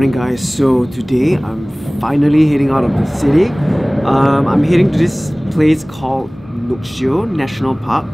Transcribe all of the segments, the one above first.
Morning guys, so today I'm finally heading out of the city. Um, I'm heading to this place called Nuuksio National Park.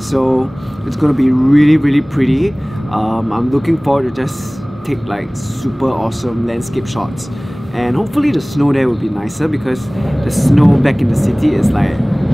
So it's gonna be really really pretty. Um, I'm looking forward to just take like super awesome landscape shots. And hopefully the snow there will be nicer because the snow back in the city is like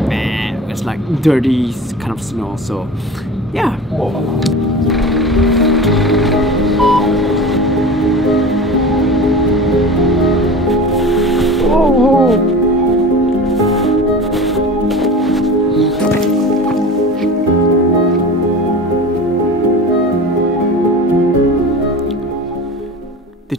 man, it's like dirty kind of snow. So yeah.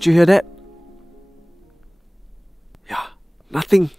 Did you hear that? Yeah, nothing.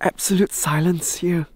Absolute silence here.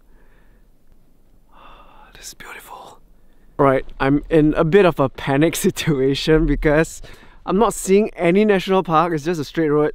Ah, this is beautiful. Right, I'm in a bit of a panic situation because I'm not seeing any national park, it's just a straight road.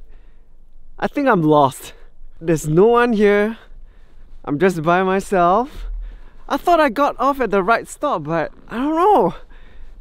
I think I'm lost. There's no one here. I'm just by myself. I thought I got off at the right stop, but I don't know.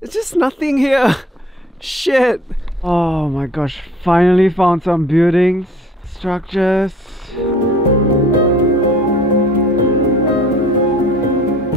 It's just nothing here. Shit. Oh my gosh, finally found some buildings, structures.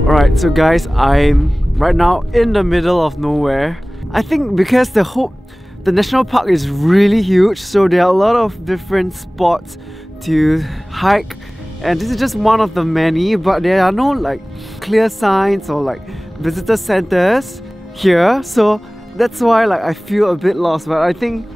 Alright, so guys, I'm right now in the middle of nowhere. I think because the whole the national park is really huge, so there are a lot of different spots to hike. And this is just one of the many but there are no like clear signs or like visitor centers here. So that's why like I feel a bit lost but I think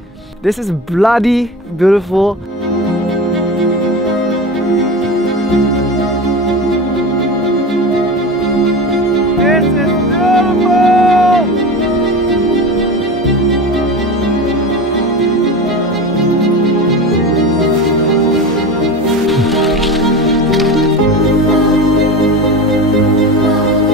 this is bloody beautiful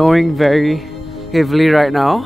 snowing very heavily right now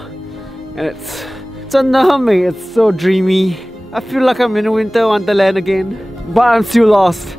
and it's it's unnerving, it's so dreamy. I feel like I'm in winter wonderland again, but I'm still lost.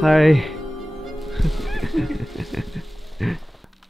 Hi.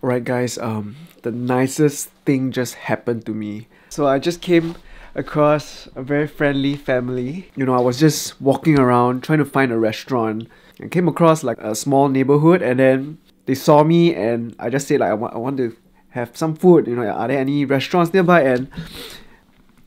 Right guys, um the nicest thing just happened to me. So I just came across a very friendly family. You know, I was just walking around trying to find a restaurant and came across like a small neighborhood and then they saw me and I just said like I want, I want to have some food, you know, are there any restaurants nearby and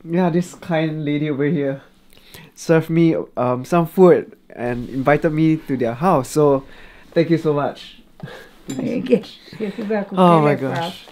yeah, this kind lady over here served me um, some food and invited me to their house. So thank you so much. Oh my gosh.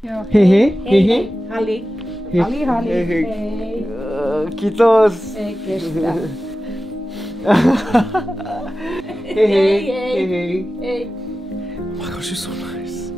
Hey hey, hey hey. Halli. Hey, Halli, halli. hey, hey. Hei. Uh, kiitos. Ei hey hey, Hey, hey. hey hey. Oh my gosh, you're so nice.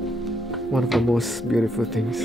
One of the most beautiful things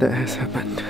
that has happened.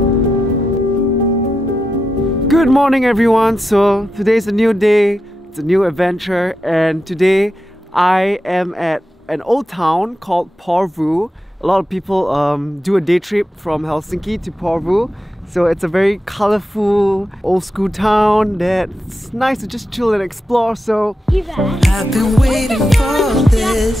Good morning, everyone. So, today's a new day, it's a new adventure, and today I am at an old town called Porvoo. A lot of people um, do a day trip from Helsinki to Porvoo. So, it's a very colorful, old school town that's nice to just chill and explore. So, I've been waiting for this.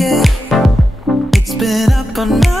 Yeah, it's been up on my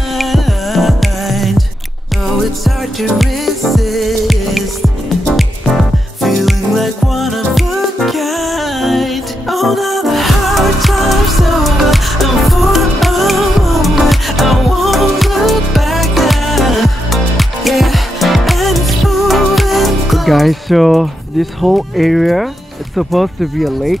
guys, so this whole area it's supposed to be a lake,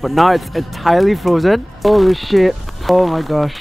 but now it's entirely frozen. Holy shit! Oh my gosh!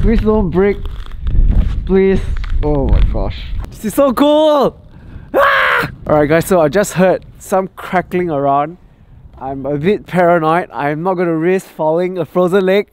Please don't break, please. Oh my gosh! This is so cool! Ah! Alright, guys, so I just heard some crackling around. I'm a bit paranoid. I'm not gonna risk falling a frozen lake,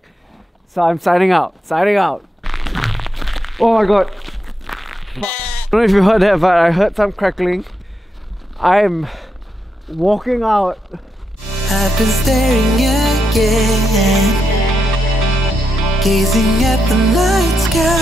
so I'm signing out. Signing out. Oh my god! I don't know if you heard that, but I heard some crackling. I'm walking out. I've been staring again, gazing at the night sky.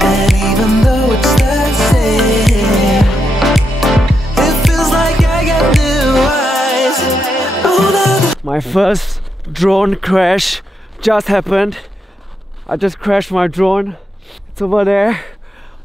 And even though it's the same, it feels like I got new eyes. Oh, My first drone crash just happened. I just crashed my drone. It's over there.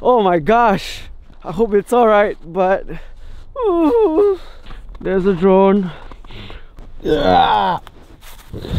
Oh my gosh. I hope it's alright, but ooh, there's a drone. Yeah.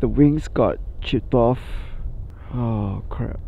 The wings got chipped off. Oh crap.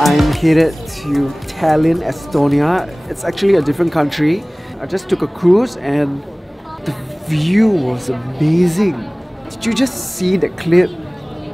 I'm headed to Tallinn, Estonia. It's actually a different country. I just took a cruise and the view was amazing. Did you just see the clip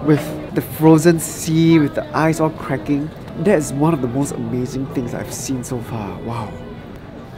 with the frozen sea with the ice all cracking? That is one of the most amazing things I've seen so far. Wow.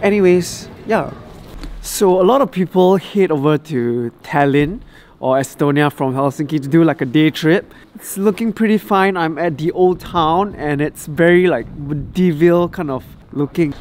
Anyways, yeah. So a lot of people head over to Tallinn or Estonia from Helsinki to do like a day trip. It's looking pretty fine. I'm at the old town and it's very like medieval kind of looking.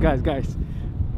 Guys, guys, guys.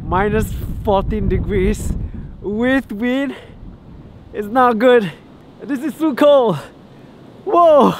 Minus 14 degrees with wind. It's not good. This is too cold. Whoa!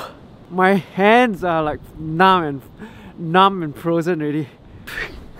My hands are like numb and numb and frozen already.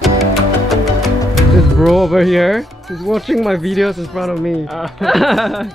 this bro over here is watching my videos in front of me. Uh.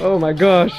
oh my gosh.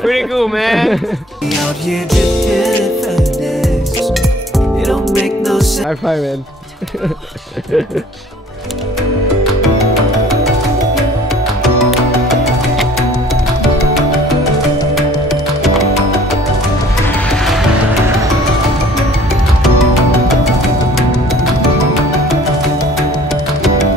Pretty cool, man. out here drifting for days. It don't make no sense. High five, man.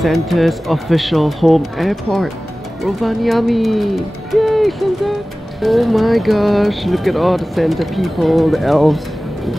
Santa's official home airport, Rovaniemi. Yay, Santa! Oh my gosh, look at all the Santa people, the elves.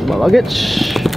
My luggage.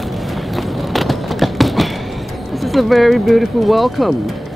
A very beautiful welcome.